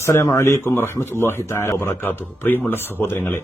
അസ്സലാമു അലൈക്കും വറഹ്മത്തുള്ളാഹി തആല വബറകാതുഹു. പ്രിയമുള്ള സഹോദരങ്ങളെ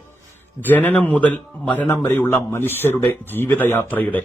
ജനനം മുതൽ മരണം വരെയുള്ള മനുഷ്യരുടെ ജീവിതയാത്രയുടെ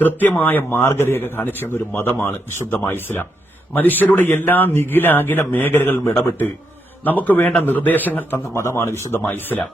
കൃത്യമായ മാർഗരേഖ കാണിച്ച ഒരു മതമാണ് വിശുദ്ധമായ ഇസ്ലാം. മനുഷ്യരുടെ എല്ലാ നിഖിലാകില മേഖലകളിലും ഇടപെട്ട് നമുക്ക് വേണ്ട നിർദ്ദേശങ്ങൾ തന്ന മതമാണ് വിശുദ്ധമായ ഇസ്ലാം.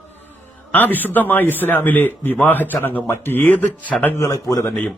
ആ വിശുദ്ധമായ ഇസ്ലാമിലെ വിവാഹ ചടങ്ങ് മറ്റേത് ചടങ്ങുകളെ പോലെ തന്നെയും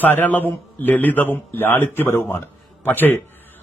സരളവും ലളിതവും ലാളിത്യപരവുമാണ്. പക്ഷേ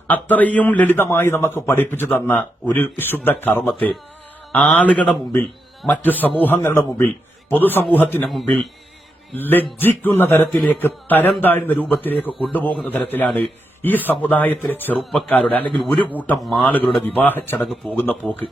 അത്രയും ലളിതമായി നമുക്ക് പഠിപ്പിച്ചു തന്ന ഒരു വിശുദ്ധ കർമ്മത്തെ ആളുകളുടെ മുമ്പിൽ മറ്റു സമൂഹങ്ങളുടെ മുമ്പിൽ പൊതുസമൂഹത്തിന് മുമ്പിൽ ലജ്ജിക്കുന്ന തരത്തിലേക്ക് തരം താഴ്ന്ന രൂപത്തിലേക്ക് കൊണ്ടുപോകുന്ന തരത്തിലാണ് ഈ സമുദായത്തിലെ ചെറുപ്പക്കാരുടെ അല്ലെങ്കിൽ ഒരു കൂട്ടം ആളുകളുടെ വിവാഹ ചടങ്ങ് പോകുന്ന പോക്ക്.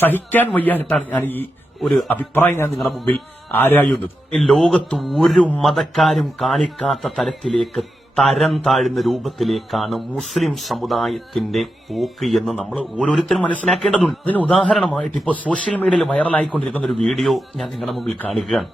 സഹിക്കാൻ വയ്യാനിട്ടാണ് ഞാൻ ഈ ഒരു അഭിപ്രായം ഞാൻ നിങ്ങളുടെ മുമ്പിൽ ആരായുന്നത്. ലോകത്ത് ഒരു മതക്കാരും കാണിക്കാത്ത തരത്തിലേക്ക് തരം താഴ്ന്ന രൂപത്തിലേക്കാണ് മുസ്ലിം സമുദായത്തിന്റെ പോക്ക് എന്ന് നമ്മൾ ഓരോരുത്തരും മനസ്സിലാക്കേണ്ടതുണ്ട്. അതിന് ഉദാഹരണമായിട്ട് ഇപ്പോൾ സോഷ്യൽ മീഡിയയിൽ വൈറലായിക്കൊണ്ടിരിക്കുന്ന ഒരു വീഡിയോ ഞാൻ നിങ്ങളുടെ മുമ്പിൽ കാണിക്കുകയാണ്.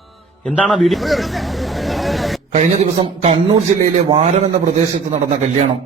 എന്താണ് ആ വീഡിയോ? കഴിഞ്ഞ ദിവസം കണ്ണൂർ ജില്ലയിലെ വാരം എന്ന പ്രദേശത്ത് നടന്ന കല്യാണം.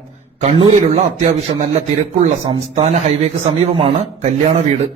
കണ്ണൂരിലുള്ള അത്യാവശ്യം നല്ല തിരക്കുള്ള സംസ്ഥാന ഹൈവേക്ക് സമീപമാണ് കല്യാണ വീട്.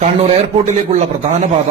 കണ്ണൂർ എയർപോർട്ടിലേക്കുള്ള പ്രധാന പാത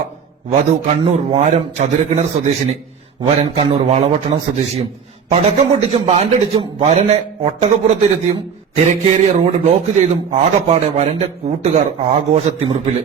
വധു കണ്ണൂർ വാരം ചതുരക്കിണർ സ്വദേശിനി വരൻ കണ്ണൂർ വളവട്ടണം സ്വദേശിയും പടക്കം പൊട്ടിച്ചും ബാൻഡടിച്ചും വരനെ ഒട്ടകപ്പുറത്തിരുത്തിയും തിരക്കേറിയ റോഡ് ബ്ലോക്ക് ചെയ്തും ആകപ്പാടെ വരന്റെ കൂട്ടുകാർ ആഘോഷ തിമിർപ്പിൽ.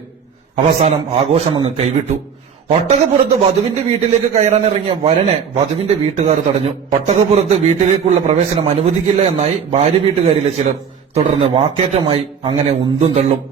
അവസാനം ആഘോഷമങ്ങ് കൈവിട്ടു. ഒട്ടകപ്പുറത്ത് വധുവിന്റെ വീട്ടിലേക്ക് കയറാനിറങ്ങിയ വരനെ വധുവിന്റെ വീട്ടുകാർ തടഞ്ഞു. ഒട്ടകപ്പുറത്ത് വീട്ടിലേക്കുള്ള പ്രവേശനം അനുവദിക്കില്ല എന്നായി ഭാര്യ വീട്ടുകാരിലെ ചിലർ തുടർന്ന് വാക്കേറ്റമായി അങ്ങനെ ഉന്തും തള്ളും.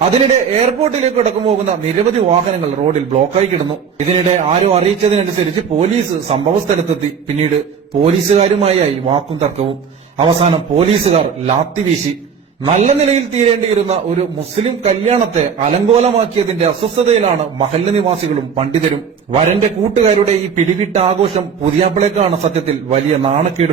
അതിനിടെ എയർപോർട്ടിലേക്ക് കടക്കും പോകുന്ന നിരവധി വാഹനങ്ങൾ റോഡിൽ ബ്ലോക്കായി കിടന്നു. ഇതിനിടെ ആരോ അറിയിച്ചതിനനുസരിച്ച് പോലീസ് സംഭവസ്ഥലത്തെത്തി പിന്നീട് പോലീസുകാരുമായി വാക്കും തർക്കവും. അവസാനം പോലീസുകാർ ലാത്തി വീശി. നല്ല നിലയിൽ തീരേണ്ടിയിരുന്ന ഒരു മുസ്ലിം കല്യാണത്തെ അലങ്കോലമാക്കിയതിന്റെ അസ്വസ്ഥതയിലാണ് മഹല്ല നിവാസികളും പണ്ഡിതരും. വരന്റെ കൂട്ടുകാരുടെ ഈ പിടിവിട്ട ആഘോഷം പുതിയാപ്പിളേക്കാണ് സത്യത്തിൽ വലിയ നാണക്കേട്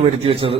വരുത്തിവെച്ചത്.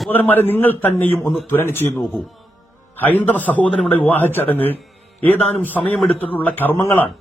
സഹോദരന്മാരെ നിങ്ങൾ തന്നെയും ഒന്ന് തുരണി ചെയ്തു നോക്കൂ. ഹൈന്ദവ സഹോദരങ്ങളുടെ വിവാഹ ചടങ്ങ് ഏതാനും സമയമെടുത്തിട്ടുള്ള കർമ്മങ്ങളാണ്.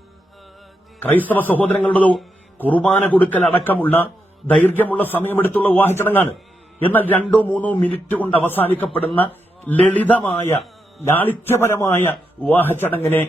ക്രൈസ്തവ സഹോദരങ്ങളുടേതോ കുർബാന കൊടുക്കൽ അടക്കമുള്ള ദൈർഘ്യമുള്ള സമയമെടുത്തുള്ള വിവാഹ ചടങ്ങാണ്. എന്നാൽ രണ്ടോ മൂന്നോ മിനിറ്റ് കൊണ്ട് അവസാനിക്കപ്പെടുന്ന ലളിതമായ ലാളിത്യപരമായ വിവാഹ ചടങ്ങിനെ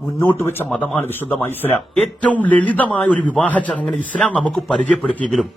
മുന്നോട്ട് വെച്ച മതമാണ് വിശുദ്ധമായ ഇസ്ലാം. ഏറ്റവും ലളിതമായ ഒരു വിവാഹ ചടങ്ങിനെ ഇസ്ലാം നമുക്ക് പരിചയപ്പെടുത്തിയെങ്കിലും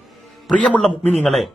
പ്രിയമുള്ള മുഗ്മിനിങ്ങളെ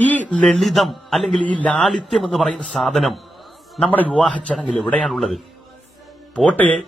ഈ ലളിതം അല്ലെങ്കിൽ ഈ ലാളിത്യം എന്ന് പറയുന്ന സാധനം നമ്മുടെ വിവാഹ ചടങ്ങിൽ എവിടെയാണുള്ളത്? പോട്ടെ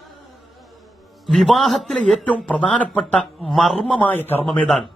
വിവാഹത്തിലെ ഏറ്റവും പ്രധാനപ്പെട്ട മർമ്മമായ കർമ്മമേതാണ്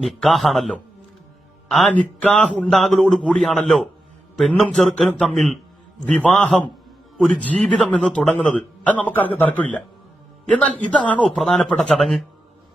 നിക്കാഹാണല്ലോ. ആ നിക്കാഹ് ഉണ്ടാകലോട് കൂടിയാണല്ലോ പെണ്ണും ചെറുക്കനും തമ്മിൽ വിവാഹം ഒരു ജീവിതം എന്ന് തുടങ്ങുന്നത്. അത് നമുക്കാർക്കും തർക്കമില്ല. എന്നാൽ ഇതാണോ പ്രധാനപ്പെട്ട ചടങ്ങ്?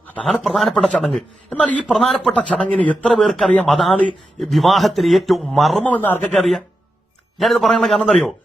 അതാണ് പ്രധാനപ്പെട്ട ചടങ്ങ്. എന്നാൽ ഈ പ്രധാനപ്പെട്ട ചടങ്ങിന് എത്ര പേർക്കറിയാം? അതാണ് വിവാഹത്തിലെ ഏറ്റവും മർമ്മം എന്ന് ആർക്കൊക്കെ അറിയാം? ഞാനിത് പറയാനുള്ള കാരണം അറിയോ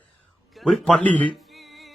ഒരു പള്ളിയിൽ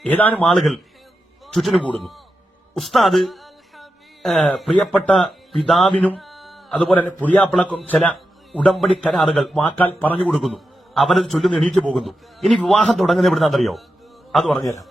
ഏതാനും ആളുകൾ ചുറ്റിനും കൂടുന്നു. ഉസ്താദ് പ്രിയപ്പെട്ട പിതാവിനും അതുപോലെ തന്നെ പുതിയാപ്പിളക്കും ചില ഉടമ്പടി കരാറുകൾ വാക്കാൽ പറഞ്ഞു കൊടുക്കുന്നു. അവരത് ചൊല്ലുന്ന എണീറ്റ് പോകുന്നു. ഇനി വിവാഹം തുടങ്ങുന്ന എവിടെ അറിയോ അത് പറഞ്ഞുതരാം.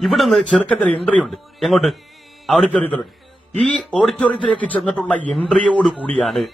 ഇവിടുന്ന് ചെറുക്കന്റെ എൻട്രി ഉണ്ട്. എങ്ങോട്ട്? ഓഡിറ്റോറിയത്തിലുണ്ട് ഈ ഓഡിറ്റോറിയത്തിലേക്ക് ചെന്നിട്ടുള്ള എൻട്രിയോട് കൂടിയാണ്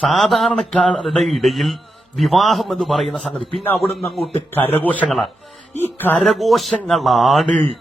സാധാരണക്കാരുടെ ഇടയിൽ വിവാഹം എന്ന് പറയുന്ന സംഗതി. പിന്നെ അവിടുന്ന് അങ്ങോട്ട് കരഘോഷങ്ങളാണ്. ഈ കരഘോഷങ്ങളാണ്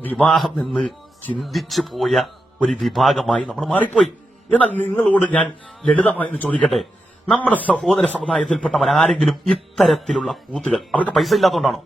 വിവാഹം എന്ന് ചിന്തിച്ചു പോയ ഒരു വിഭാഗമായി നമ്മൾ മാറിപ്പോയി. എന്നാൽ നിങ്ങളോട് ഞാൻ ലളിതമായി ചോദിക്കട്ടെ? നമ്മുടെ സഹോദര സമുദായത്തിൽപ്പെട്ടവർ ആരെങ്കിലും ഇത്തരത്തിലുള്ള കൂത്തുകൾ അവർക്ക് പൈസ ഇല്ലാത്തതുകൊണ്ടാണോ?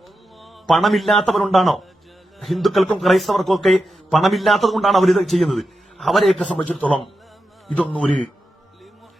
പണമില്ലാത്തവരുണ്ടാണോ? ഹിന്ദുക്കൾക്കും ക്രൈസ്തവർക്കും ഒക്കെ പണമില്ലാത്തത് കൊണ്ടാണ് അവരിത് ചെയ്യുന്നത്. അവരെയൊക്കെ സംബന്ധിച്ചിടത്തോളം ഇതൊന്നും ഒരു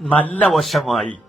നല്ല വശമായി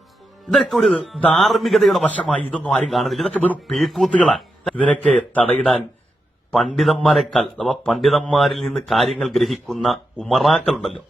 ഇതൊക്കെ ഒരു ധാർമ്മികതയുടെ വശമായി ഇതൊന്നും ആരും കാണുന്നില്ല. ഇതൊക്കെ വെറും പേക്കൂത്തുകളാണ്. ഇതിനൊക്കെ തടയിടാൻ പണ്ഡിതന്മാരെക്കാൾ അഥവാ പണ്ഡിതന്മാരിൽ നിന്ന് കാര്യങ്ങൾ ഗ്രഹിക്കുന്ന ഉമറാക്കളുണ്ടല്ലോ.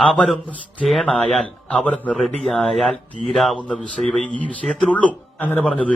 അവരൊന്ന് സ്റ്റേൺ ആയാൽ അവരൊന്ന് റെഡിയായാൽ തീരാവുന്ന വിഷയമേ ഈ വിഷയത്തിലുള്ളൂ. അങ്ങനെ പറഞ്ഞത്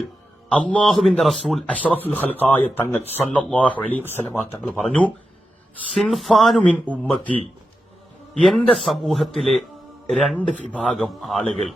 അള്ളാഹുവിന്റെ റസൂൽ അഷറഫുൽ ഹൽക്കായ തങ്ങൾ സല്ലല്ലാഹു അലൈഹി വസല്ലമ തങ്ങൾ പറഞ്ഞു സിൻഫാനു മിൻ ഉമ്മത്തി. എന്റെ സമൂഹത്തിലെ രണ്ട് വിഭാഗം ആളുകൾ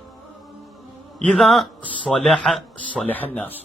ഇതാ സ്വലഹ സ്വലഹന്നാസ്.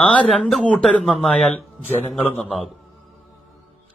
ആ രണ്ട് കൂട്ടരും നന്നായാൽ ജനങ്ങളും നന്നാകും.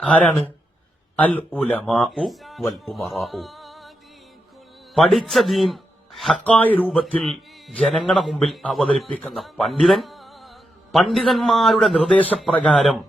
ആരാണ്? അൽ ഉലമാഉ വൽ ഉമറാഉ. പഠിച്ച ദീൻ ഹക്കായ രൂപത്തിൽ ജനങ്ങളുടെ മുമ്പിൽ അവതരിപ്പിക്കുന്ന പണ്ഡിതൻ പണ്ഡിതന്മാരുടെ നിർദ്ദേശപ്രകാരം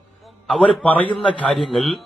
അവർ പറയുന്ന കാര്യങ്ങൾ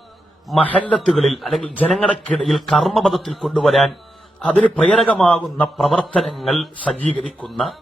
മഹല്ലത്തുകളിൽ അല്ലെങ്കിൽ ജനങ്ങളുടെ കിടയിൽ കർമ്മപഥത്തിൽ കൊണ്ടുവരാൻ അതിന് പ്രേരകമാകുന്ന പ്രവർത്തനങ്ങൾ സജ്ജീകരിക്കുന്ന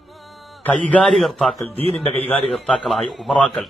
കൈകാര്യകർത്താക്കൾ ദീനിന്റെ കൈകാര്യകർത്താക്കളായ ഉമറാക്കൾ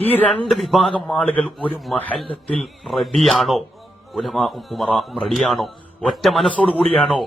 ഈ രണ്ട് വിഭാഗം ആളുകൾ ഒരു മഹല്ലത്തിൽ റെഡിയാണോ? ഉലമാവും ഉമറാവും റെഡിയാണോ? ഒറ്റ മനസ്സോടുകൂടിയാണോ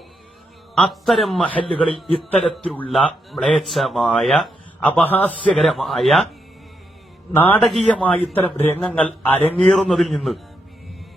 അത്തരം മഹല്ലുകളിൽ ഇത്തരത്തിലുള്ള മ്ലേച്ഛമായ അപഹാസ്യകരമായ നാടകീയമായ ഇത്തരം രംഗങ്ങൾ അരങ്ങേറുന്നതിൽ നിന്ന്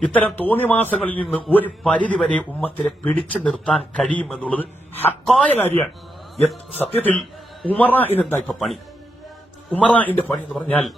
ഇത്തരം തോന്നിമാസങ്ങളിൽ നിന്ന് ഒരു പരിധിവരെ ഉമ്മത്തിനെ പിടിച്ചു നിർത്താൻ കഴിയുമെന്നുള്ളത് ഹക്കായ കാര്യമാണ്. യത്- സത്യത്തിൽ ഉമറ ഇനെന്താ ഇപ്പൊ പണി? ഉമറ ഇന്റെ പണി എന്ന് പറഞ്ഞാൽ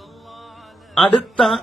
അടുത്ത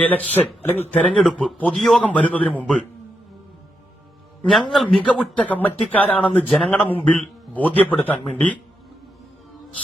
എലക്ഷൻ അല്ലെങ്കിൽ തെരഞ്ഞെടുപ്പ് പൊതുയോഗം വരുന്നതിന് മുമ്പ് ഞങ്ങൾ മികവുറ്റ കമ്മിറ്റിക്കാരാണെന്ന് ജനങ്ങളുടെ മുമ്പിൽ ബോധ്യപ്പെടുത്താൻ വേണ്ടി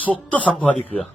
സ്വത്ത് സമ്പാദിക്കുക.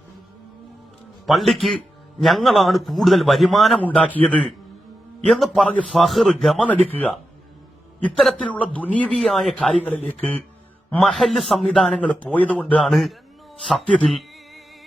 പള്ളിക്ക് ഞങ്ങളാണ് കൂടുതൽ വരുമാനമുണ്ടാക്കിയത് എന്ന് പറഞ്ഞ് ഫഹർ ഗമനടിക്കുക ഇത്തരത്തിലുള്ള ദുനീവിയായ കാര്യങ്ങളിലേക്ക് മഹല്ല് സംവിധാനങ്ങൾ പോയതുകൊണ്ടാണ് സത്യത്തിൽ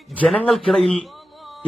ജനങ്ങൾക്കിടയിൽ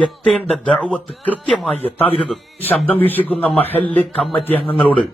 എത്തേണ്ട ദഴവത്ത് കൃത്യമായി എത്താതിരുന്നത്. ശബ്ദം വീക്ഷിക്കുന്ന മഹല്ല് കമ്മിറ്റി അംഗങ്ങളോട്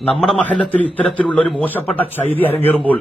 നമ്മുടെ മഹല്ലത്തിൽ ഇത്തരത്തിലുള്ള ഒരു മോശപ്പെട്ട ശൈലി അരങ്ങേറുമ്പോൾ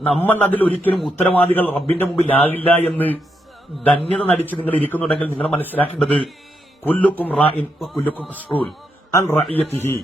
നമ്മൾ അതിൽ ഒരിക്കലും ഉത്തരവാദികൾ റബ്ബിന്റെ മുമ്പിൽ മുമ്പിലാകില്ല എന്ന് ധന്യത നടിച്ച് നിങ്ങൾ ഇരിക്കുന്നുണ്ടെങ്കിൽ നിങ്ങൾ മനസ്സിലാക്കേണ്ടത് കുല്ലുക്കും റായിൻ കുല്ലുക്കും അൻ റഅയ്യത്തിഹി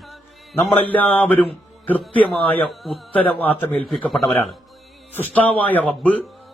നമ്മളെല്ലാവരും കൃത്യമായ ഉത്തരവാദിത്തം ഏൽപ്പിക്കപ്പെട്ടവരാണ് സൃഷ്ടാവായ റബ്ബ്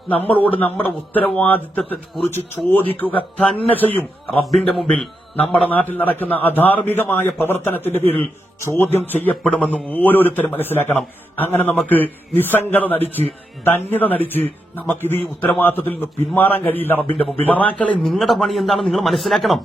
നമ്മളോട് നമ്മുടെ ഉത്തരവാദിത്തത്തെ കുറിച്ച് ചോദിക്കുക തന്നെ ചെയ്യും. റബ്ബിന്റെ മുമ്പിൽ നമ്മുടെ നാട്ടിൽ നടക്കുന്ന അധാർമികമായ പ്രവർത്തനത്തിന്റെ പേരിൽ ചോദ്യം ചെയ്യപ്പെടുമെന്ന് ഓരോരുത്തരും മനസ്സിലാക്കണം. അങ്ങനെ നമുക്ക് നിസ്സംഗത നടിച്ച് ധന്യത നടിച്ച് നമുക്കിത് ഈ ഉത്തരവാദിത്തത്തിൽ നിന്ന് പിന്മാറാൻ കഴിയില്ല റബ്ബിന്റെ മുമ്പിൽ. മറാക്കളെ നിങ്ങളുടെ പണി എന്താണെന്ന് നിങ്ങൾ മനസ്സിലാക്കണം.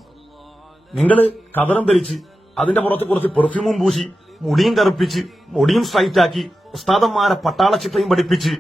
നിങ്ങൾ കതറും ധരിച്ച് അതിന്റെ പുറത്ത് കുറച്ച് പെർഫ്യൂമും പൂശി മുടിയും കറുപ്പിച്ച് മുടിയും സ്ട്രൈറ്റ് ആക്കി ഉസ്താദന്മാരെ പട്ടാള ചിട്ടയും പഠിപ്പിച്ച്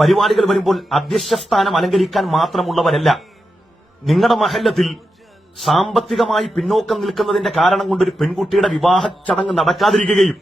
പരിപാടികൾ വരുമ്പോൾ അധ്യക്ഷസ്ഥാനം അലങ്കരിക്കാൻ മാത്രമുള്ളവരല്ല. നിങ്ങളുടെ മഹല്ലത്തിൽ സാമ്പത്തികമായി പിന്നോക്കം നിൽക്കുന്നതിന്റെ കാരണം കൊണ്ട് ഒരു പെൺകുട്ടിയുടെ വിവാഹ ചടങ്ങ് നടക്കാതിരിക്കുകയും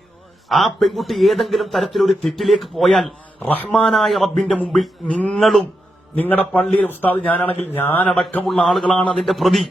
ആ പെൺകുട്ടി ഏതെങ്കിലും തരത്തിലൊരു തെറ്റിലേക്ക് പോയാൽ റഹ്മാനായ റബ്ബിന്റെ മുമ്പിൽ നിങ്ങളും നിങ്ങളുടെ പള്ളിയിലെ ഉസ്താദ് ഞാനാണെങ്കിൽ ഞാനടക്കമുള്ള ആളുകളാണ് അതിന്റെ പ്രതി.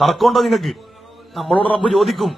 തർക്കമുണ്ടോ നിങ്ങൾക്ക്? നമ്മളോട് റബ്ബ് ചോദിക്കും.